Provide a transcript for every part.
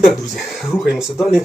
Так, друзі, рухаємося далі.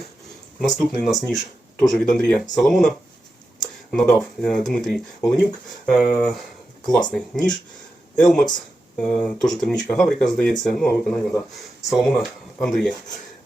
Наступний у нас ніж теж від Андрія Соломона. Надав е, Дмитрій Оленюк. Е, класний ніж. Елмакс, е, теж термічка Гаврика, здається. Ну, а виконання да, Соломона Андрія.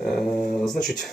Е, значить,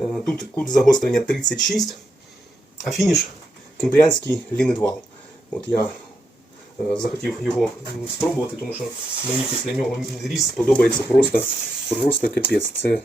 е, тут кут загострення 36, а фініш кембріанський лінедвал. От я е, захотів його спробувати, тому що мені після нього різ подобається просто, просто капець. Це,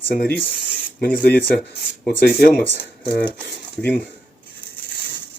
це наріз. Мені здається, оцей Elmax, е, він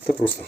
та просто,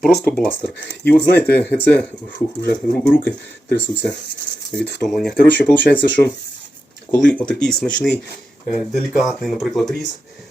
просто бластер. І от знаєте, це фух, вже руки трясуться від втомлення. Коротше, виходить, що коли отакий смачний, е, делікатний, наприклад, різ, е,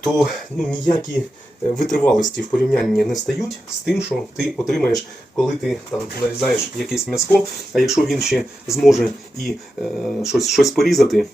то ну, ніякі е, витривалості в порівнянні не стають з тим, що ти отримаєш, коли ти там нарізаєш якесь м'яско. А якщо він ще зможе і е, щось, щось порізати,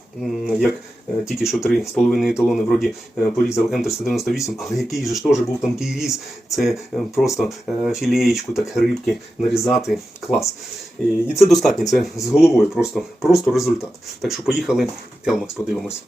як е, тільки що 3,5 талони вроді е, порізав М398, але який же ж теж був тонкий різ, це е, просто е, філеєчку, так рибки нарізати. Клас. І, і це достатньо, це з головою просто, просто результат. Так що поїхали, Елмакс подивимось.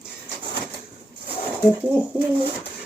Хо-хо-хо. Так,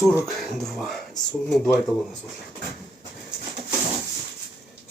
42. Су- Ну, два еталони. слухай.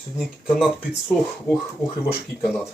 Сьогодні канат підсох, ох, ох і важкий канат.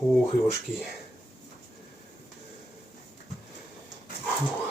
Ох і важкий. Фух.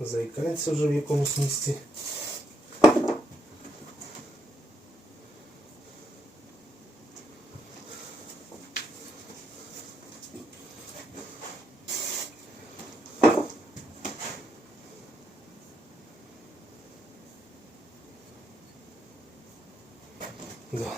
Заїкається вже в якомусь місці. Да.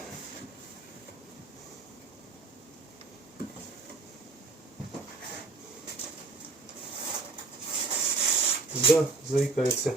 Да, заикається.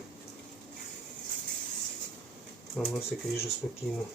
А носик ріже спокійно.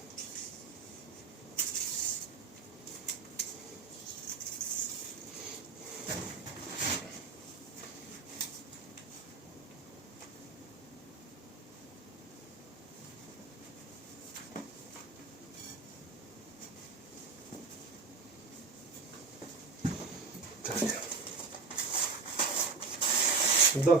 Да,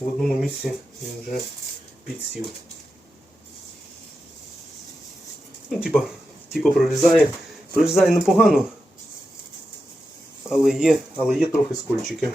в одному місці він вже підсів. Ну, типа, типа прорізає. Прорізає непогано, але є, але є трохи скольчиків.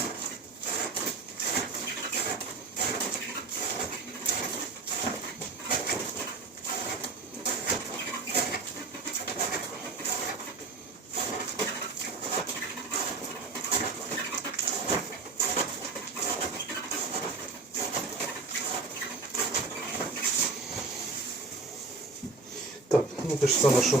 Так, ну те ж саме, що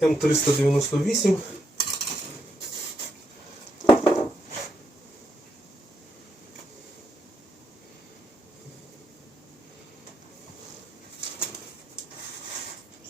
М398.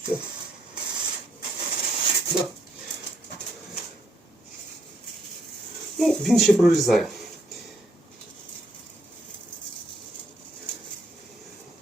Все. Да. Ну, він ще прорізає.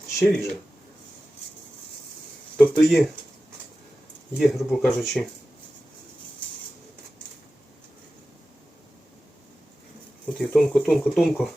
Ще ріже. Тобто є, є, грубо кажучи, от є тонко, тонко, тонко.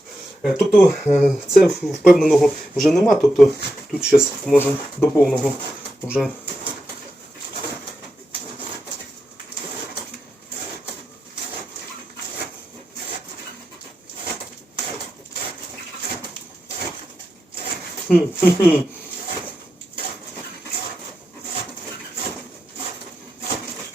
Е, Тобто е, це впевненого вже нема, тобто тут зараз можемо до повного вже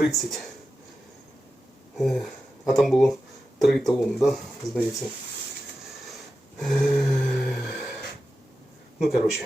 30. Е, А там було 3 талони, да? здається. Е, Ну, коротше.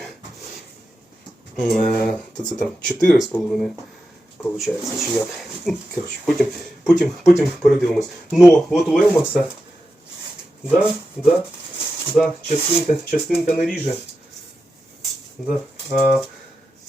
Е, То це там 4,5 виходить, чи як. Ну, Коротше, потім, потім, потім передивимось. Но от у Елмакса, да, да, да, частинка, частинка не ріже. Да. А,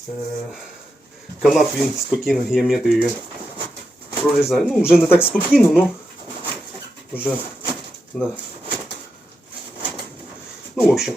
е, канат він спокійно геометрію Він прорізає. Ну, вже не так спокійно, але вже, да. Ну, в общем,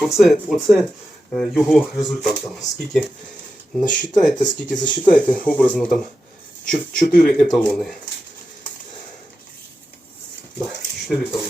оце, оце е, його результат там. Скільки насчитаєте, скільки засчитаєте, образно там 4 еталони. Да, 4 еталони.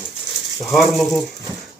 Гарного,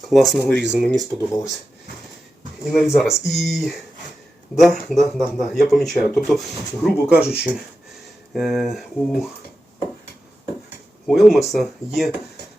класного різу, мені сподобалось. І навіть зараз. І да, да, да, да, я помічаю. Тобто, грубо кажучи, у, у Елмакса є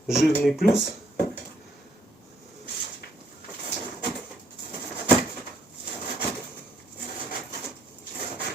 жирний плюс.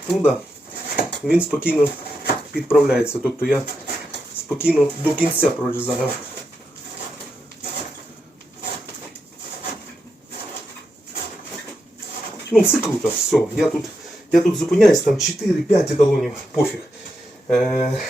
Ну да, він спокійно підправляється. Тобто я спокійно до кінця прорізаю. Ну, все круто, все. Я тут, я тут зупиняюсь, там 4-5 еталонів, пофіг. Е,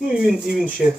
ну і він, і він ще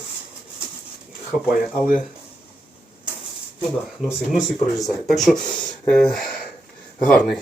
хапає, але ну да, носі, носі прорізає. Так що е, гарний,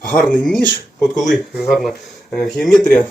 гарний ніж, от коли гарна е, геометрія,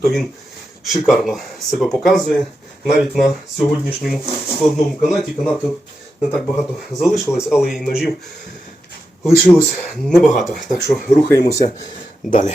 то він шикарно себе показує. Навіть на сьогоднішньому складному канаті канату не так багато залишилось, але і ножів лишилось небагато. Так що рухаємося далі.